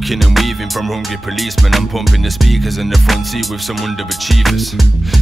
Ducking and weaving from hungry policemen. I'm pumping the speakers in the front seat with some underachievers.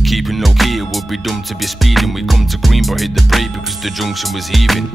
Keeping low key, it would be dumb to be speeding. We come to green but hit the brake because the junction was heaving.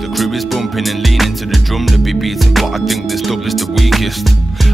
The crew is bumping and leaning to the drum to be beaten, but I think this dub is the weakest.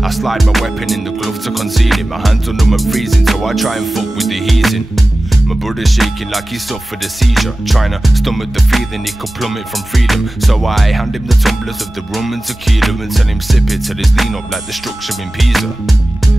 I slide my weapon in the glove to conceal it. My hands under my freezing, so I try and fuck with the heating. My brother's shaking like he suffered a seizure. Trying to stomach the feeling he could plummet from freedom. So I hand him the tumblers of the rum and tequila And tell him sip it till he's lean up like the structure in Pisa.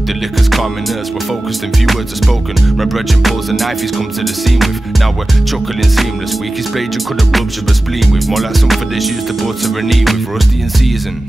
The liquor's calming us, we're focused and few words are spoken. My brethren pulls a knife he's come to the scene with. Now we're chuckling seamless, weakest blade you could have ruptured a spleen with. More like something that's used to butter and eat with, rusty in season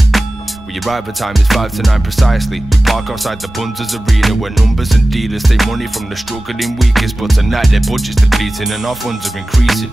we arrive at time is 5 to 9 precisely. We park outside the punters arena Where numbers and dealers take money from the struggling weakest. But tonight their budget's depleting and our funds are increasing.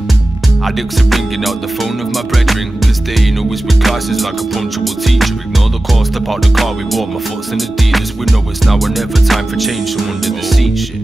Addicts are ringing out the phone of my brethren Cause they know it's with classes like a punctual teacher. Ignore the call, step out the car, we bought my foot's in the dealers We know it's now or never time for change from under the seat shit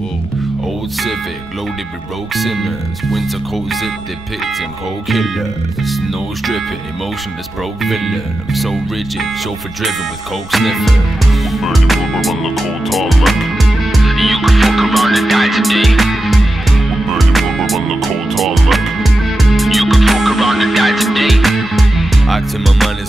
Old Civic, loaded with rogue sinners. Winter coat zip depicting cold killers. Nose dripping, emotionless broke villain I'm so rigid, chauffeur driven with coke sniffing Burning rubber on the cold tarmac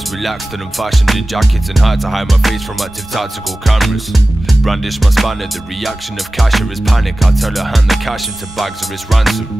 Relaxed and I'm in jackets and hard to hide my face from active tactical cameras. Brandish my spanner, the reaction of cashier is panic. I tell her hand the cash into bags or it's ransom.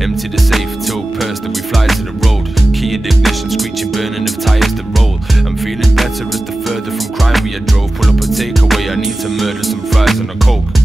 Empty the safe, tilt purse, then we fly to the road. Key in ignition, screeching, burning of tires that roll. I'm feeling better as the further from crime we had drove. Pull up a takeaway, I need to murder some fries and a coke.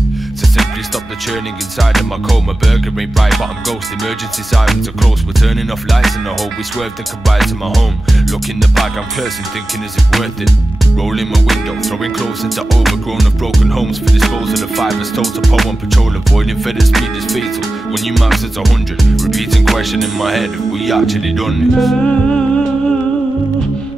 Stop the churning inside of my coat My burger ain't bright but I'm ghost. Emergency sirens are close. We're turning off lights in the hope we swerved and could ride to my home. Look in the bag I'm cursing thinking is it worth it? Rolling my window Throwing clothes into overgrown of broken homes For disposal of fibers. Told to pull on patrol Avoiding for the speed is fatal. When you max it's a hundred Repeating question in my head we actually done this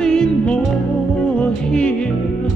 nothing more here.